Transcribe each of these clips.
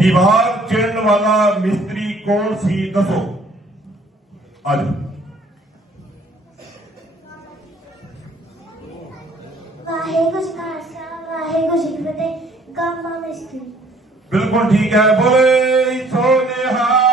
ਦੀਵਾਰ ਚਿਰਨ ਵਾਲਾ ਮਿਸਤਰੀ ਕੌਣ ਸੀ ਦੱਸੋ ਅੱਜ ਵਾਹਿਗੁਰੂ ਜੀ ਕਾ ਖਾਲਸਾ ਵਾਹਿਗੁਰੂ ਜੀ ਕੀ ਫਤਿਹ ਗਾਮਾ ਮਿਸਤਰੀ ਬਿਲਕੁਲ ਠੀਕ ਹੈ ਬੋਲੇ ਸੋ ਨਿਹਾਲ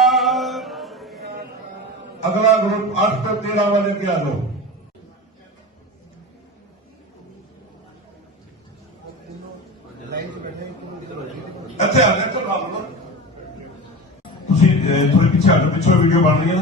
ਥੋੜੇ ਪਿੱਛੇ ਆ ਪਿੱਛੇ ਵੀਡੀਓ ਬਣ ਰਹੀ ਹੈ ਨਾ।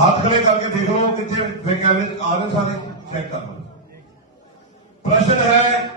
ਹੱਥ ਖੜੇ ਕਰਕੇ ਦੇਖ ਲਓ ਕਿੱਥੇ ਵੇ ਕੈਮਰੇ ਆ ਰਹੇ ਸਾਰੇ ਚੈੱਕ ਕਰ ਲਓ। ਪ੍ਰਸ਼ਨ ਹੈ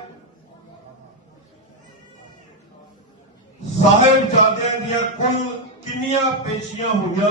ਸਾਹਿਬਜ਼ਾਦਿਆਂ ਦੀਆਂ ਕੁੱਲ ਕਿੰਨੀਆਂ ਪੇਸ਼ੀਆਂ ਹੋਈਆਂ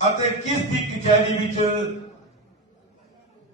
ਅਤੇ ਕਿਸ ਦੀ ਕਚਹਿਰੀ ਵਿੱਚ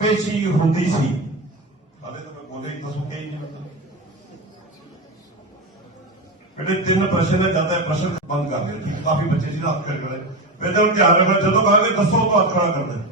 ਪੇਸ਼ੀ ਹੁੰਦੀ ਸੀ? ਹਾਲੇ ਤਾਂ ਮੈਂ ਬੋਲੇ ਤਾਂ ਸੁਣਿਆ ਹੀ ਨਹੀਂ। ਬੇਟੇ ਤਿੰਨ ਪ੍ਰਸ਼ਨ ਹੈ ਜਾਂਦਾ ਹੈ ਪ੍ਰਸ਼ਨ ਬੰਦ ਕਰ ਦਿਓ ਠੀਕ, ਕਾਫੀ ਬੱਚੇ ਜੀ ਹੱਥ ਖੜੇ ਖੜੇ। ਬੇਟੇ ਹੁਣ ਧਿਆਨ ਰੱਖੋ ਜਦੋਂ ਕਹਾਂਗੇ ਦੱਸੋ ਤਾਂ ਹੱਥ ਖੜਾ ਕਰਨਾ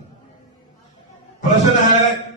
ਪ੍ਰਸ਼ਨ ਹੈ,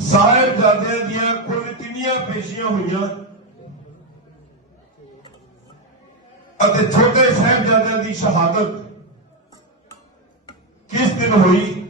ਸਾਹਿਬਜ਼ਾਦਿਆਂ ਦੀਆਂ ਕੁੱਲ ਕਿੰਨੀਆਂ ਪੇਸ਼ੀਆਂ ਹੋਈਆਂ? ਅਤੇ ਛੋਟੇ ਸਾਹਿਬਜ਼ਾਦਿਆਂ ਦੀ ਸ਼ਹਾਦਤ ਕਿਸ ਦਿਨ ਹੋਈ?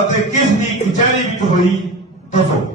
ਅਤੇ ਕਿਸ ਦੀ ਕਚਹਿਰੀ ਵਿੱਚ ਹੋਈ? ਦੱਸੋ।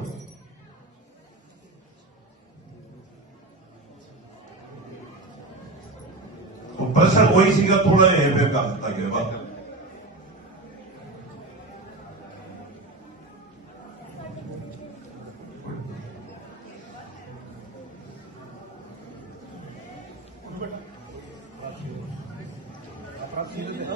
ਉਹ ਪ੍ਰਸ਼ਨ ਉਹੀ ਸੀਗਾ ਥੋੜਾ ਜਿਹਾ ਫਿਰ ਕਰ ਦਿੱਤਾ ਗਿਆ ਬਾਅਦ ਚ।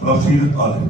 ਤਫਸੀਲ ਆਲੇ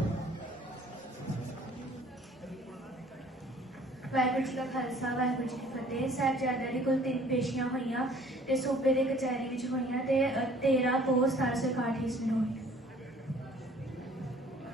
ਵਾਹਿਗੁਰੂ ਜੀ ਕਾ ਖਾਲਸਾ ਵਾਹਿਗੁਰੂ ਜੀ ਕੀ ਫਤਿਹ ਸਾਹਿਬਜ਼ਾਦਿਆਂ ਦੀ ਕੁੱਲ ਤਿੰਨ ਪੇਸ਼ੀਆਂ ਹੋਈਆਂ ਤੇ ਸੂਬੇ ਦੇ ਕਚਹਿਰੀ ਵਿੱਚ ਹੋਈਆਂ ਤੇ ਅ, 13 ਪੋ 1761 ਈਸਵੀ ਨੂੰ ਹੋਈ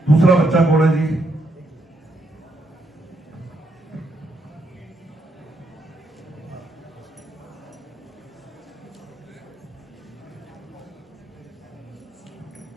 ਦੂਸਰਾ ਬੱਚਾ ਕੌਣ ਹੈ ਜੀ?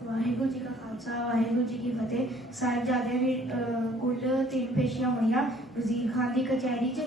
ਵਾਹਿਗੁਰੂ ਜੀ ਕਾ ਖਾਲਸਾ ਵਾਹਿਗੁਰੂ ਜੀ ਕੀ ਫਤਿਹ। ਸਾਹਿਬਜ਼ਾਦਿਆਂ ਦੀ ਕੁੱਲ ਤਿੰਨ ਪੇਸ਼ੀਆਂ ਹੋਈਆਂ ਵਜ਼ੀਰ ਖਾਨ ਦੀ ਕਚਹਿਰੀ 'ਚ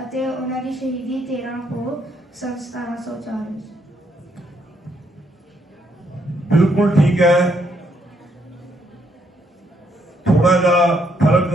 ਅਤੇ ਉਹਨਾਂ ਦੀ ਸ਼ਹੀਦੀ 13 ਪੋ ਸੰਨ 1704 ਵਿੱਚ। ਬਿਲਕੁਲ ਠੀਕ ਹੈ। ਥੋੜਾ ਜਿਹਾ ਫ਼ਰਕ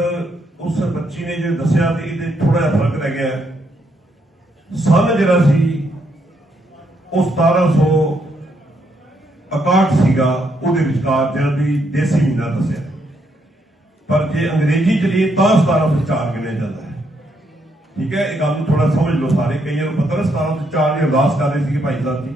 ਉਸ ਬੱਚੀ ਨੇ ਜੋ ਦੱਸਿਆ ਤੇ ਇਹਦੇ ਥੋੜਾ ਜਿਹਾ ਫ਼ਰਕ ਰਹਿ ਗਿਆ। ਹੈ। ਜਿਹੜਾ ਸੀ, ਉਹ 1761 ਸੀਗਾ, ਉਹਦੇ ਵਿਚਕਾਰ ਜਿਹੜਾ ਵੀ ਦੇਸੀ ਮਹੀਨਾ ਦੱਸਿਆ। ਪਰ ਜੇ ਅੰਗਰੇਜ਼ੀ ਚ ਲਈਏ ਤਾਂ 1704 ਗਿਣਿਆ ਜਾਂਦਾ ਹੈ। ਠੀਕ ਹੈ, ਇਹ ਗੱਲ ਨੂੰ ਥੋੜਾ ਸਮਝ ਲਓ ਸਾਰੇ ਕਈਆਂ ਨੂੰ ਪਤਾ ਨਾ 1704 ਦੀ ਅਰਦਾਸ ਕਰ ਰਹੇ ਸੀਗੇ ਭਾਈ ਸਾਹਿਬ ਜੀ।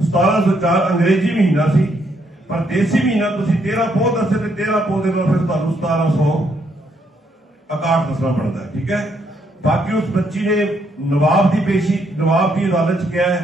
1704 ਅੰਗਰੇਜ਼ੀ ਮਹੀਨਾ ਸੀ, ਪਰ ਦੇਸੀ ਮਹੀਨਾ ਤੁਸੀਂ 13 ਪੋਹ ਦੱਸੇ ਤੇ 13 ਪੋਹ ਦੇ ਨਾਲ ਫਿਰ ਤੁਹਾਨੂੰ 1700 61 ਦੱਸਣਾ ਪੜਦਾ, ਠੀਕ ਹੈ? ਬਾਕੀ ਉਸ ਬੱਚੀ ਨੇ ਨਵਾਬ ਦੀ ਪੇਸ਼ੀ, ਨਵਾਬ ਦੀ ਅਦਾਲਤ ਚ ਕਿਹਾ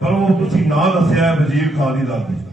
ਪਰ ਉਹ ਤੁਸੀਂ ਨਾ ਦੱਸਿਆ ਵਜ਼ੀਰ ਖਾਨ ਦੀ ਅਦਾਲਤ ਚ।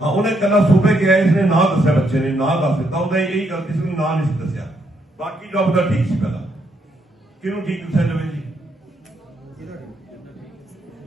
ਹਾਂ, ਉਹਨੇ ਕੱਲਾ ਸੂਬੇ ਗਿਆ, ਇਸਨੇ ਨਾ ਦੱਸਿਆ ਬੱਚੇ ਨੇ, ਨਾ ਦੱਸ ਦਿੱਤਾ, ਉਹਦਾ ਇਹੀ ਗਲਤੀ ਸੀ, ਉਹਨੇ ਨਾਂ ਨਹੀਂ ਸੀ ਦੱਸਿਆ। ਬਾਕੀ ਜੋਬ ਦਾ ਠੀਕ ਸੀ ਪਹਿਲਾਂ। ਕਿਹਨੂੰ ਠੀਕ ਦੱਸਿਆ ਜਾਵੇ ਜੀ?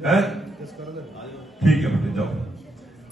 ਹੈ? ਠੀਕ ਹੈ ਬੇਟੇ, ਜਾਓ।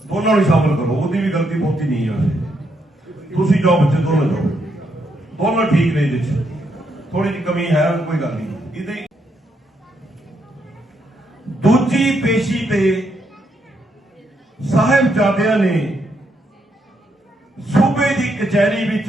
ਦੋਨਾਂ ਨੂੰ ਸ਼ਾਮਲ ਕਰੋ, ਉਹਦੀ ਵੀ ਗਲਤੀ ਬਹੁਤੀ ਨਹੀਂ ਹੈ ਵੈਸੇ। ਤੁਸੀਂ ਜਾਓ ਬੱਚੇ, ਦੋਨੋਂ ਜਾਓ। ਦੋਨੋਂ ਠੀਕ ਨੇ ਇਹਦੇ ਥੋੜੀ ਜਿਹੀ ਕਮੀ ਹੈ, ਕੋਈ ਗੱਲ ਨਹੀਂ। ਇਹਦੇ ਦੂਜੀ ਪੇਸ਼ੀ ਤੇ ਸਾਹਿਬਜ਼ਾਦਿਆਂ ਨੇ ਸੂਬੇ ਦੀ ਕਚਹਿਰੀ ਵਿੱਚ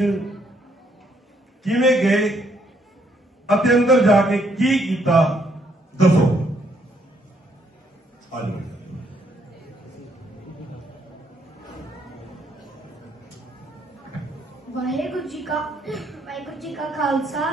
ਕਿਵੇਂ ਗਏ? ਅਤੇ ਅੰਦਰ ਜਾ ਕੇ ਕੀ ਕੀਤਾ? ਦੱਸੋ। ਆ ਜਾਓ। ਵਾਹਿਗੁਰੂ ਜੀ ਕਾ ਵਾਹਿਗੁਰੂ ਜੀ ਕਾ ਖਾਲਸਾ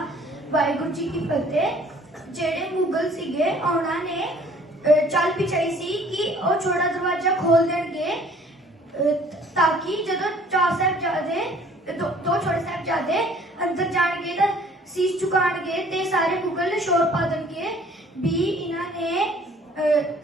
ਵਾਹਿਗੁਰੂ ਜੀ ਕੀ ਫਤਿਹ। ਜਿਹੜੇ ਮੁਗਲ ਸੀਗੇ ਉਹਨਾਂ ਨੇ ਅਹ, ਚਾਲ ਪਿਛਾਈ ਸੀ ਕਿ ਉਹ ਛੋਟਾ ਦਰਵਾਜ਼ਾ ਖੋਲ ਦੇਣਗੇ ਅਹ, ਤਾਂ ਕਿ ਜਦੋਂ ਚਾਰ ਸਾਹਿਬਜ਼ਾਦੇ ਦੋ ਦੋ ਛੋਟੇ ਸਾਹਿਬਜ਼ਾਦੇ ਅੰਦਰ ਜਾਣਗੇ ਤਾਂ ਸੀਸ ਝੁਕਾਣਗੇ ਤੇ ਸਾਰੇ ਮੁਗਲ ਸ਼ੋਰ ਪਾ ਦੇਣਗੇ। ਵੀ ਇਹਨਾਂ ਨੇ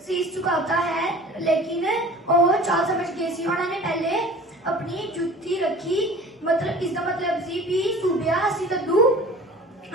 ਸੀਸ ਝੁਕਾਤਾ ਹੈ, ਲੇਕਿਨ ਉਹ ਚਾਲ ਸਮਝ ਗਏ ਸੀ। ਉਹਨਾਂ ਨੇ ਪਹਿਲੇ ਆਪਣੀ ਜੁੱਤੀ ਰੱਖੀ। ਮਤਲਬ ਇਸ ਦਾ ਮਤਲਬ ਸੀ ਵੀ ਸੂਬਿਆ ਅਸੀਂ ਲੱਡੂ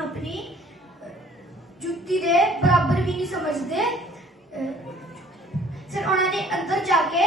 ਆਪਣੀ ਜੁੱਤੀ ਦੇ ਬਰਾਬਰ ਵੀ ਨਹੀਂ ਸਮਝਦੇ। ਫਿਰ ਉਹਨਾਂ ਨੇ ਅੰਦਰ ਜਾ ਕੇ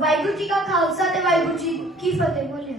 ਵਾਹਿਗੁਰੂ ਜੀ ਕਾ ਖਾਲਸਾ ਤੇ ਵਾਹਿਗੁਰੂ ਜੀ ਕੀ ਫਤਿਹ ਬੋਲਿਆ।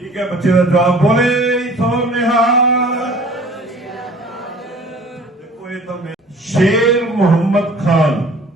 ਠੀਕ ਹੈ, ਬੱਚੇ ਦਾ ਜਵਾਬ ਬੋਲੇ। ਸੋ ਨਿਹਾਲ। ਦੇਖੋ ਇਹ ਤਾਂ ਸ਼ੇਰ ਮੁਹੰਮਦ ਖਾਨ।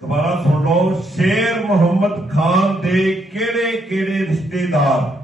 ਦੁਬਾਰਾ ਸੁਣ ਲਓ, ਸ਼ੇਰ ਮੁਹੰਮਦ ਖਾਨ ਦੇ ਕਿਹੜੇ ਕਿਹੜੇ ਰਿਸ਼ਤੇਦਾਰ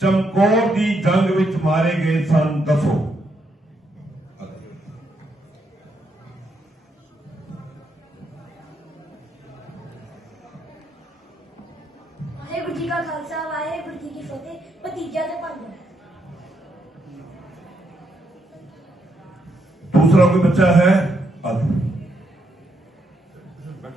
ਚਮਕੌਰ ਦੀ ਜੰਗ ਵਿੱਚ ਮਾਰੇ ਗਏ ਸਨ? ਦੱਸੋ। ਵਾਹਿਗੁਰੂ ਜੀ ਕਾ ਖਾਲਸਾ ਵਾਹਿਗੁਰੂ ਜੀ ਕੀ ਫਤਿਹ। ਭਤੀਜਾ ਤੇ ਭਾਂਜਾ ਦੂਸਰਾ ਕੋਈ ਬੱਚਾ ਹੈ?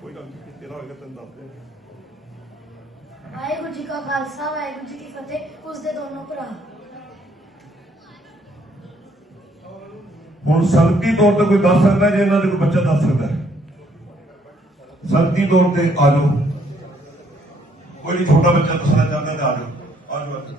ਕੋਈ ਗੱਲ ਨਹੀਂ ਤੇਰਾ ਹੋਏਗਾ ਤੈਨੂੰ ਦੱਸ ਦੇ ਵਾਹਿਗੁਰੂ ਜੀ ਕਾ ਖਾਲਸਾ ਵਾਹਿਗੁਰੂ ਜੀ ਕੀ ਫਤਿਹ। ਉਸ ਦੇ ਦੋਨੋਂ ਭਰਾ। ਹੁਣ ਸਰਦੀ ਤੌਰ ਤੇ ਕੋਈ ਦੱਸ ਸਕਦਾ ਜੇ ਇਹਨਾਂ ਦੇ ਕੋਈ ਨਹੀਂ ਛੋਟਾ ਬੱਚਾ ਦੱਸਣਾ ਚਾਹੁੰਦਾ ਤਾਂ ਆ ਜਾਓ ਆ ਜਾਓ ਆ ਜਾਓ।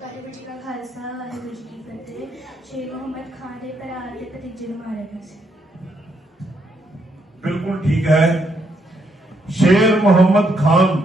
ਵਾਹਿਗੁਰੂ ਜੀ ਕਾ ਖਾਲਸਾ ਵਾਹਿਗੁਰੂ ਜੀ ਕੀ ਫਤਿਹ ਸ਼ੇਰ ਮੁਹੰਮਦ ਖਾਨ ਦੇ ਭਰਾ ਤੇ ਭਤੀਜੇ ਨੂੰ ਮਾਰਿਆ ਗਿਆ ਸੀ ਬਿਲਕੁਲ ਠੀਕ ਹੈ ਸ਼ੇਰ ਮੁਹੰਮਦ ਖਾਨ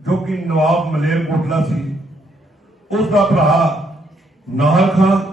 ਜੋ ਕਿ ਨਵਾਬ ਮਲੇਰ ਕੋਟਲਾ ਸੀ ਉਸ ਦਾ ਭਰਾ ਨਾਹਰ ਖਾਨ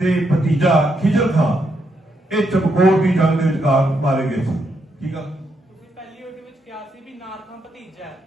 ਤੇ ਭਤੀਜਾ ਖਿਜਰ ਖਾਨ ਇਹ ਚਮਕੌਰ ਦੀ ਜੰਗ ਦੇ ਵਿਚਕਾਰ ਮਾਰੇ ਗਏ ਸੀ। ਠੀਕ ਆ? ਤੁਸੀਂ ਪਹਿਲੀ ਓਡੀ ਵਿੱਚ ਕਿਹਾ ਸੀ ਵੀ ਨਾਰਥਾਂ ਭਤੀਜਾ ਹੈ?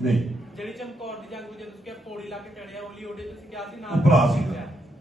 ਨਹੀਂ। ਜਿਹੜੀ ਚਮਕੌਰ ਦੀ ਜੰਗ ਵਿੱਚ ਤੁਸੀਂ ਕਿਹਾ ਪੌੜੀ ਲਾ ਕੇ ਚੜਿਆ ਉਹਲੀ ਓਡੀ ਤੁਸੀਂ ਕਿਹਾ ਸੀ ਉਹ ਨਾਰਥਾਂ ਭਰਾ ਸੀ।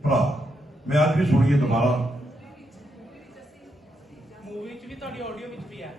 ਭਰਾ। ਮੈਂ ਅੱਜ ਵੀ ਸੁਣੀ ਹੈ ਦੁਬਾਰਾ। ਮੂਵੀ ਵਿੱਚ ਵੀ ਤੁਹਾਡੀ ਆਡੀਓ ਵਿੱਚ ਵੀ ਹੈ।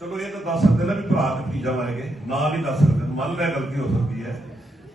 ਚਲੋ ਇਹ ਤਾਂ ਦੱਸ ਸਕਦੇ ਨਾ ਵੀ ਭਰਾ ਤੇ ਭਤੀਜਾ ਮਾਰੇ ਗਏ। ਨਾ ਨਹੀਂ ਦੱਸ ਸਕਦੇ ਮੰਨ ਲਿਆ ਗਲਤੀ ਹੋ ਸਕਦੀ ਹੈ।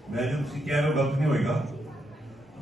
ਮੈਂ ਜੇ ਤੁਸੀਂ ਕਹਿ ਰਹੇ ਹੋ ਗਲਤ ਨਹੀਂ ਹੋਏਗਾ।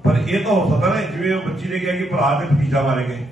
ਪਰ ਇਹ ਤਾਂ ਹੋ ਸਕਦਾ ਨਾ, ਜਿਵੇਂ ਉਹ ਬੱਚੀ ਨੇ ਕਿਹਾ ਕਿ ਭਰਾ ਤੇ ਭਤੀਜਾ ਮਾਰੇ ਗਏ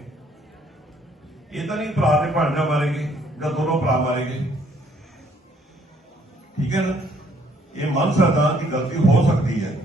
ਇਹ ਤਾਂ ਨਹੀਂ ਭਰਾ ਤੇ ਭਾਂਜਾ ਮਾਰੇ ਗਏ ਜਾਂ ਦੋਨੋਂ ਭਰਾ ਮਾਰੇ ਗਏ ਠੀਕ ਹੈ ਨਾ? ਇਹ ਮੰਨ ਸਕਦਾ ਕਿ ਗਲਤੀ ਹੋ ਸਕਦੀ ਹੈ।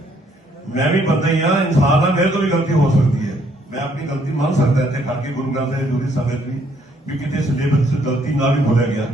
ਮੈਂ ਵੀ ਬੰਦਾ ਹੀ ਆ ਇਨਸਾਨ ਆ ਮੇਰੇ ਤੋਂ ਵੀ ਗਲਤੀ ਹੋ ਸਕਦੀ ਹੈ। ਮੈਂ ਆਪਣੀ ਗਲਤੀ ਮੰਨ ਸਕਦਾ ਇੱਥੇ ਖੜ ਕੇ ਗੁਰੂ ਗ੍ਰੰਥ ਸਾਹਿਬ ਜੂਰੀ ਸਮੇਂ ਵੀ ਵੀ ਕਿਤੇ ਸਿਲੇਬਸ 'ਚ ਗਲਤੀ ਨਾ ਵੀ ਬੋਲਿਆ ਗਿਆ।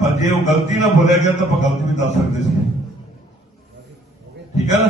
ਪਰ ਜੇ ਉਹ ਗਲਤੀ ਨਾ ਬੋਲਿਆ ਗਿਆ ਤਾਂ ਆਪਾਂ ਗਲਤੀ ਵੀ ਦੱਸ ਸਕਦੇ ਸੀ। ਠੀਕ ਹੈ ਨਾ?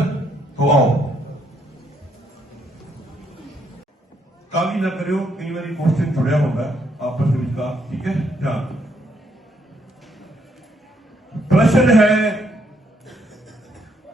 ਤੋ ਆਓ। ਕਾਲੀ ਨਾ ਕਰਿਓ, ਕਈ ਵਾਰੀ ਕੁਐਸਚਨ ਜੁੜਿਆ ਹੁੰਦਾ ਆਪਸ ਵਿੱਚ ਵਿਚਕਾਰ ਠੀਕ ਹੈ? ਧਿਆਨ ਪ੍ਰਸ਼ਨ ਹੈ,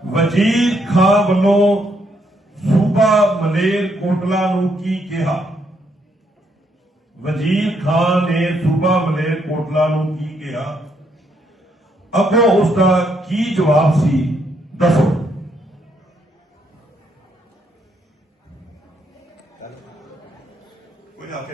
ਵਜ਼ੀਰ ਖਾਂ ਵੱਲੋਂ ਸੂਬਾ ਮਲੇਰ ਕੋਟਲਾ ਨੂੰ ਕੀ ਕਿਹਾ? ਵਜ਼ੀਰ ਖਾਨ ਨੇ ਸੂਬਾ ਮਲੇਰ ਕੋਟਲਾ ਨੂੰ ਕੀ ਕਿਹਾ? ਅੱਗੋਂ ਉਸ ਦਾ ਕੀ ਜਵਾਬ ਸੀ? ਦੱਸੋ।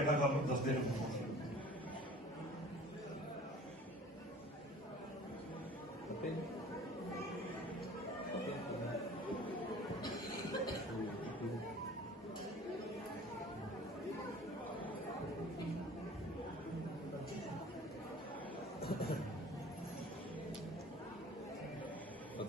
ਕੋਈ ਆ ਕੇ ਨਾ ਗੱਲ ਨੂੰ ਦੱਸ ਦੇ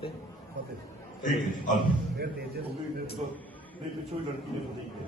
ਠੀਕ ਹੈ ਜੀ ਆ ਫਿਰ ਦੇ ਦੇ ਉਹ ਵੀ ਨਹੀਂ ਪਿੱਛੋਂ ਹੀ ਲੜਕੀ ਨੇ ਫਤਿਹ ਕੀਤੀ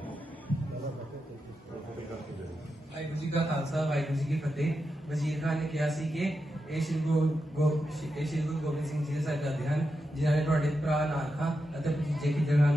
ਵਾਹਿਗੁਰੂ ਜੀ ਕਾ ਖਾਲਸਾ, ਵਾਹਿਗੁਰੂ ਜੀ ਕੀ ਫਤਿਹ। ਵਜ਼ੀਰ ਖਾਨ ਨੇ ਕਿਹਾ ਸੀ ਕਿ ਇਹ ਸ਼੍ਰੀ ਗੁਰੂ ਇਹ ਸ਼੍ਰੀ ਗੁਰੂ ਗੋਬਿੰਦ ਸਿੰਘ ਜੀ ਦੇ ਸਾਹਿਬਜ਼ਾਦੇ ਹਨ, ਜਿਨ੍ਹਾਂ ਨੇ ਤੁਹਾਡੇ ਭਰਾ ਨਾਨਕਾ ਅਤੇ ਭਤੀਜੇ ਕੀ ਜਗ੍ਹਾ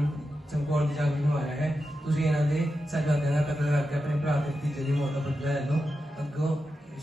ਚਮਕੌਰ ਦੀ ਜੰਗ ਨੂੰ ਮਾਰਿਆ ਹੈ। ਤੁਸੀਂ ਇਹਨਾਂ ਦੇ ਸਾਹਿਬਜ਼ਾਦਿਆਂ ਦਾ ਕਤਲ ਕਰਕੇ ਆਪਣੇ ਭਰਾ ਤੇ ਭਤੀਜੇ ਦੀ ਮੌਤ ਦਾ ਬਦਲਾ ਲੈ ਲਓ। ਅੱਗੋਂ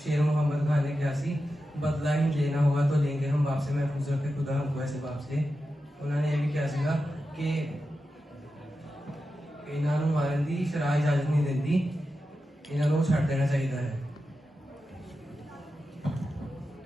ਸ਼ੇਰ ਮੁਹੰਮਦ ਖਾਨ ਨੇ ਕਿਹਾ ਸੀ, ਬਦਲਾ ਹੀ ਲੈਣਾ ਹੋਗਾ ਤਾਂ ਲੈਂਗੇ ਹਮ ਵਾਪਸੇ ਮਹਿਫੂਜ਼ ਰੱਖੇ ਖੁਦਾ ਹਮ ਵੈਸੇ ਵਾਪਸੇ। ਉਹਨਾਂ ਨੇ ਇਹ ਵੀ ਕਿਹਾ ਸੀਗਾ ਕਿ ਇਹਨਾਂ ਨੂੰ ਮਾਰਨ ਦੀ ਸ਼ਰਾਇ ਇਜਾਜ਼ਤ ਨਹੀਂ ਦਿੰਦੀ। ਇਹਨਾਂ ਨੂੰ ਛੱਡ ਦੇਣਾ ਚਾਹੀਦਾ ਹੈ।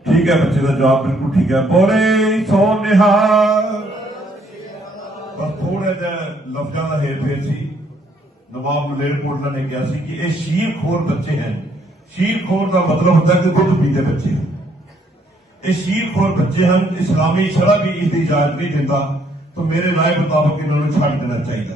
ਠੀਕ ਹੈ ਬੱਚੇ ਦਾ ਜਵਾਬ ਬਿਲਕੁਲ ਠੀਕ ਹੈ। ਬੋਲੇ ਸੋ ਨਿਹਾਲ। ਬਸ ਥੋੜਾ ਜਿਹਾ ਲਫ਼ਜ਼ਾਂ ਦਾ ਹੇਰ ਸੀ। ਨਵਾਬ ਮਲੇਰਕੋਟਲਾ ਨੇ ਕਿਹਾ ਸੀ ਕਿ ਇਹ ਸ਼ੀਰਖੋਰ ਬੱਚੇ ਹਨ ਸ਼ੀਰਖੋਰ ਦਾ ਮਤਲਬ ਹੁੰਦਾ ਕਿ ਦੁੱਧ ਪੀਂਦੇ ਬੱਚੇ। ਹਨ ਇਹ ਸ਼ੀਰਖੋਰ ਬੱਚੇ ਹਨ, ਇਸਲਾਮੀ ਸ਼ਰਅ ਵੀ ਇਸ ਦੀ ਇਜਾਜ਼ਤ ਨਹੀਂ ਦਿੰਦਾ। ਤਾਂ ਮੇਰੇ ਰਾਏ ਮੁਤਾਬਕ ਇਹਨਾਂ ਨੂੰ ਛੱਡ ਦੇਣਾ ਚਾਹੀਦਾ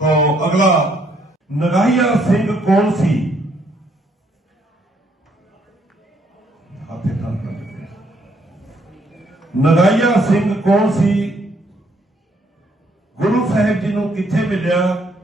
ਤਾਂ ਅਗਲਾ ਨਗਾਹੀਆ ਸਿੰਘ ਕੌਣ ਸੀ? ਹੱਥੇ ਕੰਮ ਨਗਾਈਆ ਸਿੰਘ ਕੌਣ ਸੀ? ਗੁਰੂ ਸਾਹਿਬ ਜੀ ਨੂੰ ਕਿੱਥੇ ਮਿਲਿਆ?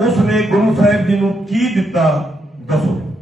ਉਸ ਨੇ ਗੁਰੂ ਸਾਹਿਬ ਜੀ ਨੂੰ ਕੀ ਦਿੱਤਾ? ਦੱਸੋ।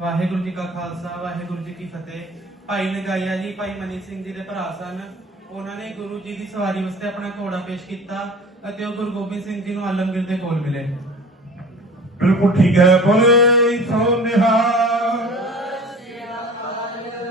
ਵਾਹਿਗੁਰੂ ਜੀ ਕਾ ਖਾਲਸਾ, ਵਾਹਿਗੁਰੂ ਜੀ ਕੀ ਫਤਿਹ। ਭਾਈ ਨਗਾਇਆ ਜੀ, ਭਾਈ ਮਨੀ ਸਿੰਘ ਜੀ ਦੇ ਭਰਾ ਸਨ। ਉਹਨਾਂ ਨੇ ਗੁਰੂ ਜੀ ਦੀ ਸਵਾਰੀ ਵਾਸਤੇ ਆਪਣਾ ਘੋੜਾ ਪੇਸ਼ ਕੀਤਾ ਅਤੇ ਉਹ ਗੁਰੂ ਗੋਬਿੰਦ ਸਿੰਘ ਜੀ ਨੂੰ ਆਲਮਗੀਰ ਦੇ ਕੋਲ ਮਿਲੇ। ਬਿਲਕੁਲ ਠੀਕ ਹੈ, ਬੋਲੇ ਸੋ ਨਿਹਾਲ।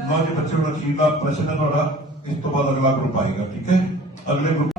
ਲਓ ਜੀ ਬੱਚੇ ਦਾ ਅਖੀਰਲਾ ਪ੍ਰਸ਼ਨ ਹੈ ਤੁਹਾਡਾ। ਇਸ ਤੋਂ ਬਾਅਦ ਅਗਲਾ ਗਰੁੱਪ ਆਏਗਾ, ਠੀਕ ਹੈ? ਅਗਲੇ ਗਰੁੱਪ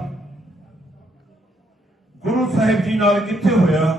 ਗੁਰੂ ਸਾਹਿਬ ਜੀ ਨਾਲ ਕਿੱਥੇ ਹੋਇਆ?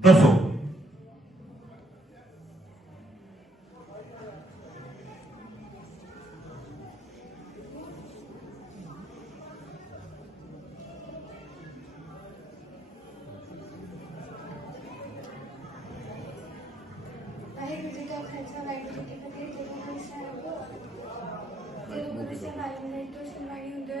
ਦੱਸੋ।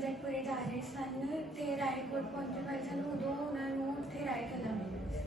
ਜਗਪੁਰੇ ਜਾ ਰਹੇ ਸਨ ਤੇ ਰਾਏਕੋਟ ਪਹੁੰਚਣ ਵਾਲੇ ਸਨ ਉਦੋਂ ਉਹਨਾਂ ਨੂੰ ਉੱਥੇ ਰਾਏ ਕਲਾ ਮਿਲੀ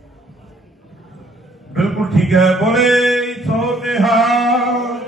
ਬਿਲਕੁਲ ਠੀਕ ਹੈ। ਬੋਲੇ ਸੋ ਨਿਹਾਲ।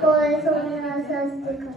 ਪੂਰੀ ਅਪਾਰ ਸੈਨ ਸਿਰਾਂ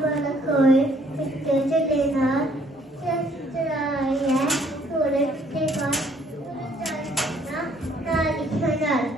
ਵਾਲਾ ਕੋਈ ਪਿੱਤੇ ਚੱਲੇ ਨਾ ਚਰਾਇਆ ਸੂਰਜ ਦੇ ਬਾਅਦ ਸੂਰਜ ਜਾਣਾ ਨਾ ਲਿਖਣਾ ਨਾਲ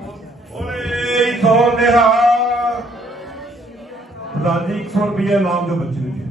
ਬੋਲੇ ਸੋ ਨਿਹਾਲ ਰਾਜੀ 100 ਰੁਪਏ ਨਾਮ ਦੇ ਬੱਚੇ ਨੂੰ ਜੀ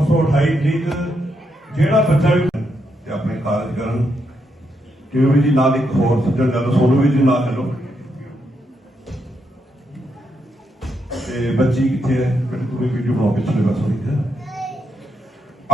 128 ਤਰੀਕ, ਜਿਹੜਾ ਬੱਚਾ ਵੀ ਤੇ ਆਪਣੇ ਕਾਰਜ ਕਰਨ ਕਿਉਂ ਜੀ ਨਾਲ ਇੱਕ ਹੋਰ ਸੱਜਣ ਗੱਲ ਸੋਨੂੰ ਵੀ ਜੀ ਨਾਲ ਚੱਲੋ। ਤੇ ਬੱਚੀ ਕਿੱਥੇ ਹੈ? ਬੇਟੇ ਤੂੰ ਵੀ ਵੀਡੀਓ ਬਣਾਓ ਪਿਛਲੇ ਪਾਸ ਹੋਈ ਹੈ।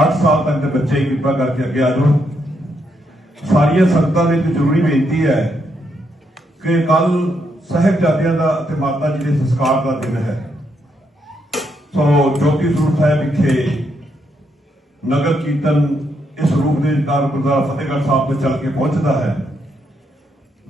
8 ਸਾਲ ਤੱਕ ਦੇ ਬੱਚੇ ਕਿਰਪਾ ਕਰਕੇ ਅੱਗੇ ਆ ਜਾਓ। ਸਾਰੀਆਂ ਸੰਗਤਾਂ ਦੇ ਇੱਕ ਜ਼ਰੂਰੀ ਬੇਨਤੀ ਹੈ ਕਿ ਕੱਲ ਸਾਹਿਬਜ਼ਾਦਿਆਂ ਦਾ ਅਤੇ ਮਾਤਾ ਜੀ ਦੇ ਸੰਸਕਾਰ ਦਾ ਦਿਨ ਹੈ। ਸੋ ਜੋਤੀ ਸੂਰ ਸਾਹਿਬ ਵਿਖੇ ਨਗਰ ਕੀਰਤਨ ਇਸ ਰੂਪ ਦੇ ਕਾਰ ਗੁਰਦੁਆਰਾ ਫਤਿਹਗੜ੍ਹ ਸਾਹਿਬ ਤੋਂ ਚੱਲ ਕੇ ਪਹੁੰਚਦਾ ਹੈ।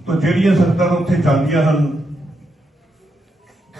ਤਾਂ ਜਿਹੜੀਆਂ ਸੰਗਤਾਂ ਉੱਥੇ ਜਾਂਦੀਆਂ ਹਨ,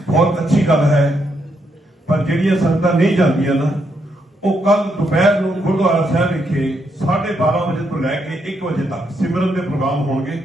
ਬਹੁਤ ਅੱਛੀ ਗੱਲ ਹੈ। ਪਰ ਜਿਹੜੀਆਂ ਸੰਗਤਾਂ ਨਹੀਂ ਜਾਂਦੀਆਂ ਨਾ, ਉਹ ਕੱਲ ਦੁਪਹਿਰ ਨੂੰ ਗੁਰਦੁਆਰਾ ਸਾਹਿਬ ਵਿਖੇ 12:30 ਵਜੇ ਤੋਂ ਲੈ ਕੇ 1 ਵਜੇ ਤੱਕ ਸਿਮਰਨ ਦੇ ਪ੍ਰੋਗਰਾਮ ਹੋਣਗੇ।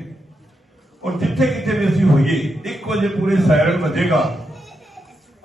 ਔਰ ਜਿੱਥੇ ਕਿਤੇ ਵੀ ਅਸੀਂ ਹੋਈਏ 1 ਵਜੇ ਪੂਰੇ ਸਾਇਰਨ ਵੱਜੇਗਾ।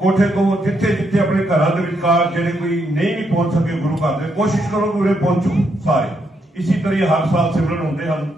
ਕੋਠੇ ਤੋਂ ਜਿੱਥੇ ਜਿੱਥੇ ਆਪਣੇ ਘਰਾਂ ਦੇ ਵਿਚਕਾਰ ਜਿਹੜੇ ਕੋਈ ਨਹੀਂ ਵੀ ਪਹੁੰਚ ਸਕੇ ਗੁਰੂ ਘਰ ਦੇ, ਕੋਸ਼ਿਸ਼ ਕਰੋ ਕਿ ਉਰੇ ਪਹੁੰਚੋ ਸਾਰੇ। ਇਸੇ ਤਰ੍ਹਾਂ ਹਰ ਸਾਲ ਸਿਮਰਨ ਹੁੰਦੇ ਹਨ।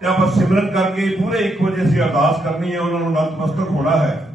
ਤੇ ਆਪਾਂ ਸਿਮਰਨ ਕਰਕੇ ਪੂਰੇ 1 ਵਜੇ ਅਸੀਂ ਅਰਦਾਸ ਕਰਨੀ ਹੈ, ਉਹਨਾਂ ਨੂੰ ਨਤਮਸਤਕ ਹੋਣਾ ਹੈ।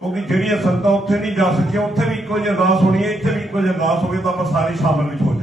ਕਿਉਂਕਿ ਜਿਹੜੀਆਂ ਸੰਤਾਂ ਉੱਥੇ ਨਹੀਂ ਜਾ ਸਕੀਆਂ, ਉੱਥੇ ਵੀ ਇੱਕੋ ਜਿਹੀ ਅਰਦਾਸ ਹੋਣੀ ਹੈ, ਇੱਥੇ ਵੀ ਇੱਕੋ ਜਿਹੀ ਅਰਦਾਸ ਹੋਵੇ ਤਾਂ ਆਪਾਂ ਸਾਰੇ ਸ਼ਾਮਲ ਵਿੱਚ ਹੋ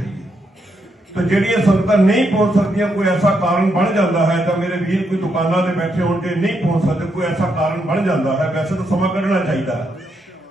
ਤੇ ਜਿਹੜੀਆਂ ਸੰਗਤਾਂ ਨਹੀਂ ਪਹੁੰਚ ਸਕਦੀਆਂ, ਕੋਈ ਐਸਾ ਕਾਰਨ ਬਣ ਜਾਂਦਾ ਹੈ ਤਾਂ ਮੇਰੇ ਵੀਰ ਕੋਈ ਦੁਕਾਨਾਂ ਤੇ ਬੈਠੇ ਹੋਣ ਜੇ ਨਹੀਂ ਪਹੁੰਚ ਸਕਦੇ, ਕੋਈ ਐਸਾ ਕਾਰਨ ਬਣ ਜਾਂਦਾ ਹੈ। ਵੈਸੇ ਤਾਂ ਸਮਾਂ ਕੱਢਣਾ ਚਾਹੀਦਾ ਹੈ।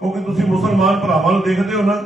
ਕਿਉਂਕਿ ਤੁਸੀਂ ਮੁਸਲਮਾਨ ਭਰਾਵਾਂ ਨੂੰ ਦੇਖਦੇ ਹੋ ਨਾ,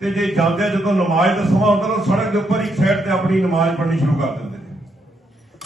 ਤੇ ਜੇ ਜਾਂਦੇ ਜਦੋਂ ਨਮਾਜ਼ ਦਾ ਸਮਾਂ ਹੁੰਦਾ, ਤਾਂ ਸੜਕ ਦੇ ਉੱਪਰ ਇੱਕ ਸਾਈਡ ਤੇ ਆਪਣੀ ਨਮਾਜ਼ ਪੜ੍ਹਨੀ ਸ਼ੁਰੂ ਕਰ ਦਿੰਦੇ ਨੇ।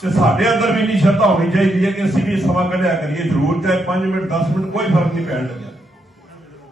ਤੇ ਸਾਡੇ ਅੰਦਰ ਵੀ ਇੰਨੀ ਸ਼ਰਧਾ ਹੋਣੀ ਚਾਹੀਦੀ ਹੈ ਕਿ ਅਸੀਂ ਵੀ ਸਮਾਂ ਕੱਢਿਆ ਕਰੀਏ। ਜ਼ਰੂਰ ਚਾਹੇ 5 ਮਿੰਟ 10 ਮਿੰਟ, ਕੋਈ ਫ਼ਰਕ ਨਹੀਂ ਪੈਣ ਲੱਗਿਆ।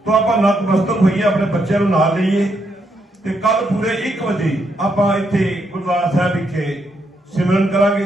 ਤਾਂ ਆਪਾਂ ਨਤਮਸਤਕ ਹੋਈਏ, ਆਪਣੇ ਬੱਚਿਆਂ ਨੂੰ ਨਾਲ ਲਈਏ। ਤੇ ਕੱਲ ਪੂਰੇ 1 ਵਜੇ ਆਪਾਂ ਇੱਥੇ ਗੁਰਦੁਆਰਾ ਸਾਹਿਬ ਵਿਖੇ ਸਿਮਰਨ ਕਰਾਂਗੇ।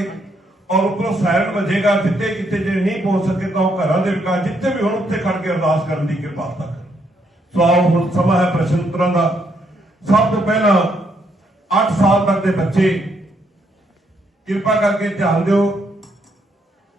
ਔਰ ਉੱਪਰੋਂ ਸਾਇਰਨ ਵੱਜੇਗਾ, ਜਿੱਥੇ ਕਿਤੇ ਜੇ ਨਹੀਂ ਪਹੁੰਚ ਸਕੇ ਤਾਂ ਉਹ ਘਰਾਂ ਦੇ ਵਿਕਾਰ ਜਿੱਥੇ ਵੀ ਹੁਣ, ਉੱਥੇ ਖੜ ਕੇ ਅਰਦਾਸ ਕਰਨ ਦੀ ਕਿਰਪਾ ਤੱਕ। ਸੋ ਆਓ ਹੁਣ ਸਮਾਂ ਹੈ ਪ੍ਰਸ਼ਨ ਉੱਤਰਾਂ ਦਾ। ਸਭ ਤੋਂ ਪਹਿਲਾਂ 8 ਸਾਲ ਤੱਕ ਦੇ ਬੱਚੇ, ਕਿਰਪਾ ਕਰਕੇ ਧਿਆਨ ਦਿਓ।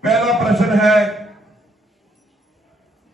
ਪਹਿਲਾ ਪ੍ਰਸ਼ਨ ਹੈ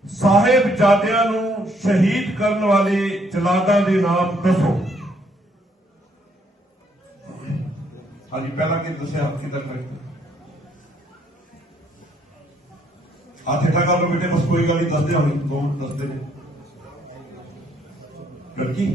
ਸਾਹਿਬਜ਼ਾਦਿਆਂ ਨੂੰ ਸ਼ਹੀਦ ਕਰਨ ਵਾਲੇ ਜਲਾਦਾਂ ਦੇ ਨਾਮ ਦੱਸੋ। ਹਾਂਜੀ ਪਹਿਲਾਂ ਕੀ ਦੱਸਿਆ ਕਿਦਾਂ ਕਰੇ ਹੱਥ ਠਾ ਕਰ ਲਓ ਬੇਟੇ ਬਸ ਕੋਈ ਗੱਲ ਨਹੀਂ ਦੱਸਦੇ ਹੁਣ ਦੋ ਮਿੰਟ ਦੱਸਦੇ ਨੇ ਲੜਕੀ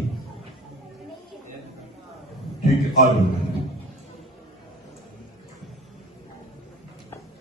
ਠੀਕ ਹੈ ਆ ਜਾਓ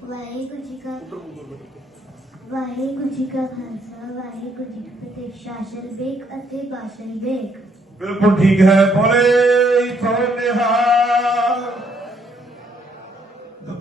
ਵਾਹਿਗੁਰੂ ਜੀ ਕਾ ਵਾਹਿਗੁਰੂ ਜੀ ਕਾ ਖਾਲਸਾ ਵਾਹਿਗੁਰੂ ਜੀ ਕੀ ਫਤਿਹ ਸ਼ਾਸਲ ਬੇਕ ਅਤੇ ਬਾਸ਼ਲ ਬੇਕ ਬਿਲਕੁਲ ਠੀਕ ਹੈ, ਬੋਲੇ ਸੋ ਨਿਹਾਲ।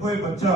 ਕੋਈ ਬੱਚਾ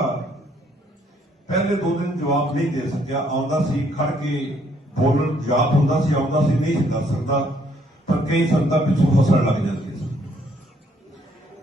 ਪਹਿਲੇ ਦੋ ਦਿਨ ਜਵਾਬ ਨਹੀਂ ਦੇ ਸਕਿਆ, ਆਉਂਦਾ ਸੀ, ਖੜ ਕੇ ਬੋਲਣ ਯਾਦ ਹੁੰਦਾ ਸੀ, ਆਉਂਦਾ ਸੀ, ਨਹੀਂ ਸੀ ਕਰ ਸਕਦਾ, ਪਰ ਕਈ ਸੰਤਾਂ ਪਿੱਛੋਂ ਫਸਣ ਲੱਗ ਜਾਂਦੀ ਸੀ।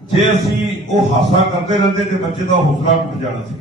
ਜੇ ਅਸੀਂ ਉਹ ਹਾਸਾ ਕਰਦੇ ਰਹਿੰਦੇ ਤੇ ਬੱਚੇ ਦਾ ਹੌਸਲਾ ਟੁੱਟ ਜਾਣਾ ਸੀ।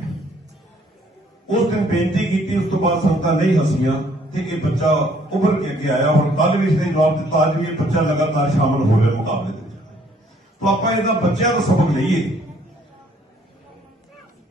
ਉਸ ਦਿਨ ਬੇਨਤੀ ਕੀਤੀ, ਉਸ ਤੋਂ ਬਾਅਦ ਸੰਗਤਾਂ ਨਹੀਂ ਹਸੀਆਂ। ਤੇ ਇਹ ਬੱਚਾ ਉੱਭਰ ਕੇ ਅੱਗੇ ਆਇਆ, ਹੁਣ ਕੱਲ ਵੀ ਇਸਨੇ ਜਵਾਬ ਦਿੱਤਾ, ਅੱਜ ਵੀ ਇਹ ਬੱਚਾ ਲਗਾਤਾਰ ਸ਼ਾਮਲ ਹੋ ਰਿਹਾ ਮੁਕਾਬਲੇ ਦੇ ਵਿੱਚ। ਆਪਾਂ ਇਹਦਾ ਬੱਚਿਆਂ ਦਾ ਸਬਕ ਲਈਏ।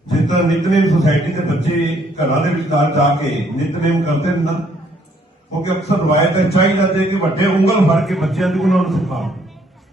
ਜਿਸ ਤਰ੍ਹਾਂ ਨਿਤਨੇਮ ਸੁਸਾਇਟੀ ਦੇ ਬੱਚੇ ਘਰਾਂ ਦੇ ਵਿਚਕਾਰ ਜਾ ਕੇ ਨਿਤਨੇਮ ਕਰਦੇ ਨੇ ਨਾ, ਕਿਉਂਕਿ ਅਕਸਰ ਰਵਾਇਤ ਹੈ, ਚਾਹੀਦਾ ਤੇ ਕਿ ਵੱਡੇ ਉਂਗਲ ਫੜ ਕੇ ਬੱਚਿਆਂ ਨੂੰ ਉਹਨਾਂ ਨੂੰ ਸਿਖਾਉਣ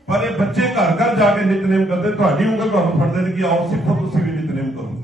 ਪਰ ਇਹ ਬੱਚੇ ਘਰ ਘਰ ਜਾ ਕੇ ਨਿਤਨੇਮ ਕਰਦੇ, ਤੁਹਾਡੀ ਉਂਗਲ ਤੁਹਾਨੂੰ ਫੜਦੇ ਨੇ ਕਿ ਆਓ ਸਿੱਖੋ, ਤੁਸੀਂ ਵੀ ਨਿਤਨੇਮ ਕਰੋ।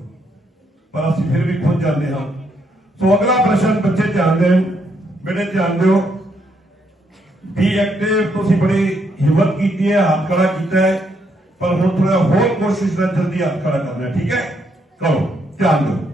ਪਰ ਅਸੀਂ ਫਿਰ ਵੀ ਖੁਦ ਜਾਂਦੇ ਹਾਂ। ਸੋ ਅਗਲਾ ਪ੍ਰਸ਼ਨ ਬੱਚੇ ਧਿਆਨ ਦੇਣ। ਬੇਟੇ ਧਿਆਨ ਦਿਓ। ਬੀ ਐਕਟਿਵ ਤੁਸੀਂ ਬੜੀ ਹਿੰਮਤ ਕੀਤੀ ਹੈ, ਹੱਥ ਖੜਾ ਕੀਤਾ ਹੈ, ਪਰ ਹੁਣ ਥੋੜਾ ਹੋਰ ਕੋਸ਼ਿਸ਼ ਨਾਲ ਜਲਦੀ ਹੱਥ ਖੜਾ ਕਰਨਾ ਠੀਕ ਹੈ? ਕਰੋ, ਧਿਆਨ ਦਿਓ।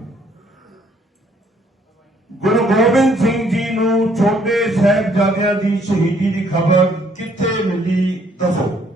ਗੁਰੂ ਗੋਬਿੰਦ ਸਿੰਘ ਜੀ ਨੂੰ ਛੋਟੇ ਸਾਹਿਬਜ਼ਾਦਿਆਂ ਦੀ ਸ਼ਹੀਦੀ ਦੀ ਖਬਰ ਕਿੱਥੇ ਮਿਲੀ, ਦੱਸੋ?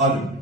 ਆਜੋ।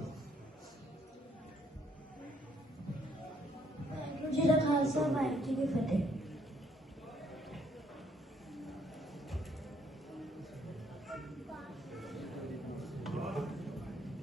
ਖਾਲਸਾ ਵਾਹਿਗੁਰੂ ਜੀ ਕੀ ਫਤਿਹ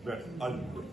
ਬੈਠ ਆਜੋ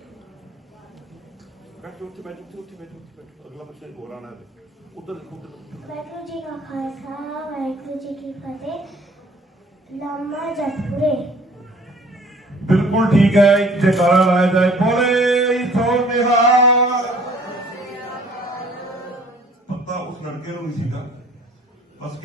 ਬੈਠੋ ਉੱਥੇ ਬੈਠੋ ਉੱਥੇ ਬੈਠੋ ਉੱਥੇ ਬੈਠੋ ਅਗਲਾ ਪ੍ਰਸ਼ਨ ਹੋਰ ਆਣਾ ਹੈ ਉਧਰ ਉਧਰ ਵਾਹਿਗੁਰੂ ਜੀ ਕਾ ਖਾਲਸਾ ਵਾਹਿਗੁਰੂ ਜੀ ਕੀ ਫਤਿਹ ਲਾਮਾ ਜਪੁਰੇ ਬਿਲਕੁਲ ਠੀਕ ਹੈ ਜੈਕਾਰਾ ਲਾਇਆ ਜਾਏ ਬੋਲੇ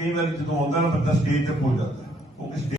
ਉਸ ਲੜਕੇ ਨੂੰ ਨਹੀਂ ਸੀਗਾ ਬਸ ਕਈ ਵਾਰੀ ਜਦੋਂ ਆਉਂਦਾ ਨਾ ਬੱਚਾ